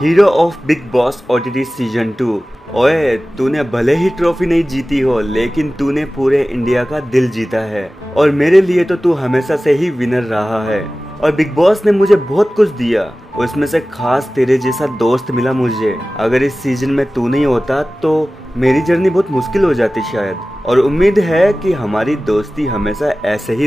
Hero of Bigg Boss OTT season two ओए, तूने भले ही ट्रॉफी नहीं जीती हो, लेकिन तूने पूरे इंडिया का दिल जीता है। और मेरे लिए तो तू हमेशा से ही विनर रहा है। और बिग बॉस ने मुझे बहुत कुछ दिया। उसमें से खास तेरे जैसा दोस्त मिला मुझे। अगर इस सीज़न में तू नहीं होता तो मेरी जर्नी बहुत मुश्किल हो जाती शायद। और उम्मीद है कि हमारी दोस्ती हमेशा ऐसे ही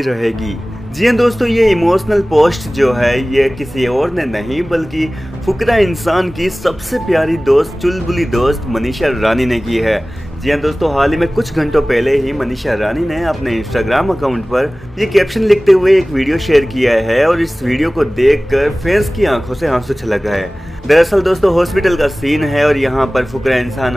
रहेगी। जी हाँ दोस्तों, ये इमोशनल पोस्ट जो है, ये किसी और ने नहीं, बल्कि फुकरा इंसान की सबसे प्यारी दोस्त, चुलबुली दोस्त मनीषा रानी ने की है। जी हाँ दोस्तों, हाल ही में कुछ घंटों पहले ही मनीषा रानी ने अपने इंस्टाग्राम अकाउंट पर ये कैप्शन लिखते हुए एक वीडियो शेयर किया है और इस वीडियो को देखकर फैंस की आँखों से आँसू छलक है दरअसल दोस्तों हॉस्पिटल का सीन है और यहाँ पर फुकरा इंसान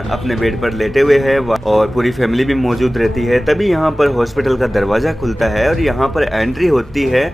अपने बेड पर लेटे हुए है और पूरी फैमिली भी मौजूद रहती है। तभी यहाँ पर हॉस्पिटल का दरवाज़ा खुलता है और यहाँ पर एंट्री होती है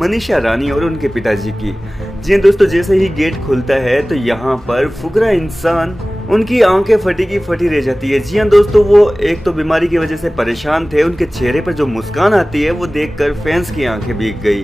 मनीषा रानी और उनके पिताजी की। जी हाँ दोस्तों, जैसे ही गेट खुलता है तो यहाँ पर फुकरा इंसान उनकी आँखें फटी की फटी रह जाती है। जी हाँ दोस्तों, वो एक तो बीमारी की वजह से परेशान थे। उनके चेहरे पर जो मुस्कान आती है, वो देखकर फैंस की आँखें भीग गई।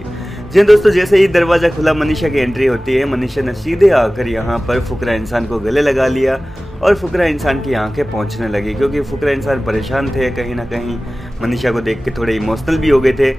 जी दोस्तों, जैसे ही दरवाज़ा खुला, मनीषा की एंट्री होती है। मनीषा ने सीधे आकर यहाँ पर फुकरा इंसान को गले लगा लिया और फुकरा इंसान की आँखें पहुँचने लगी। क्योंकि फुकरा इंसान परेशान थे, कहीं ना कहीं मनीषा को देख के थोड़े इमोशनल भी हो गए थे।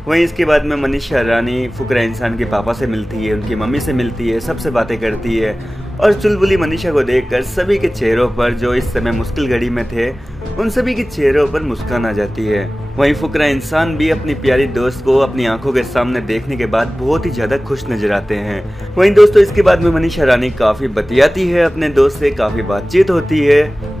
वहीं इसके बाद में मनीषा रानी फुकरा इंसान के पापा से मिलती है, उनकी मम्मी से मिलती है, सबसे बातें करती है। और चुलबुली मनीषा को देखकर सभी के चेहरों पर जो इस समय मुश्किल घड़ी में थे, उन सभी के चेहरों पर मुस्कान आ जाती है। वहीं फुकरा इंसान भी अपनी प्यारी दोस्त को अपनी आँखों के सामने देखने के बाद बहुत ही ज़्यादा खुश नज़र आते हैं। वहीं दोस्तों, इसके बाद में मनीषा रानी काफ़ी बतियाती है अपने दोस्त से, काफ़ी बातचीत होती है।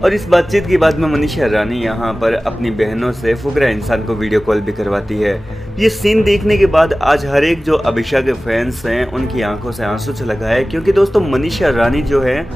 और इस बातचीत के बाद में मनीषा रानी यहाँ पर अपनी बहनों से फुकरा इंसान को वीडियो कॉल भी करवाती है। ये सीन देखने के बाद आज हर एक जो अभिषा के फैंस हैं, उनकी आँखों से आँसू छलका है क्योंकि दोस्तों, मनीषा रानी जो है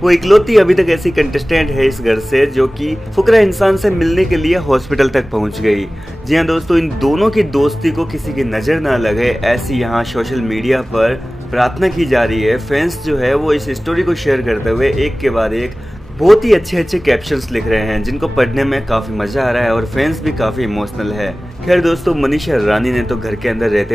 वो इकलौती अभी तक ऐसी कंटेस्टेंट है इस घर से जो कि फुकरा इंसान से मिलने के लिए हॉस्पिटल तक पहुँच गई। जी हाँ दोस्तों, इन दोनों की दोस्ती को किसी की नज़र ना लगे, ऐसी यहाँ सोशल मीडिया पर प्रार्थना की जा रही है। फैंस जो है वो इस स्टोरी को शेयर करते हुए एक के बाद एक बहुत ही अच्छे अच्छे कैप्शंस लिख रहे हैं, जिनको पढ़ने में काफ़ी मज़ा आ रहा है और फैंस भी काफ़ी इमोशनल है। खैर दोस्तों, मनीषा रानी ने तो घर के अंदर रहते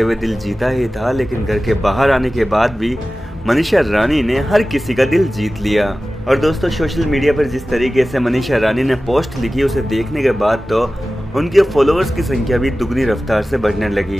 हुए दिल जीता ही था, लेकिन घर के बाहर आने के बाद भी मनीषा रानी ने हर किसी का दिल जीत लिया। और दोस्तों सोशल मीडिया पर जिस तरीके से मनीषा रानी ने पोस्ट लिखी, उसे देखने के बाद तो उनके फॉलोअर्स की संख्या भी दुगनी रफ्तार से बढ़ने लगी।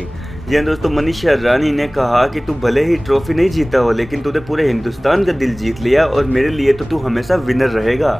जी हाँ दोस्तों, मनीषा रानी ने कहा कि तू भले ही ट्रॉफी नहीं जीता हो, लेकिन तूने पूरे हिंदुस्तान का दिल जीत लिया और मेरे लिए तो तू हमेशा विनर रहेगा।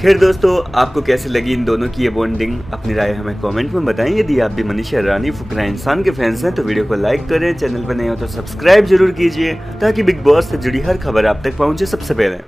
खैर दोस्तों, आपको कैसे लगी इन दोनों की ये बॉन्डिंग अपनी राय हमें कमेंट में बताएँ। यदि आप भी मनीषा रानी फुकरा इंसान के फैंस हैं तो वीडियो को लाइक करें। चैनल पर नए हो तो सब्सक्राइब ज़रूर कीजिए, ताकि बिग बॉस से जुड़ी हर खबर आप तक पहुँचे सबसे पहले।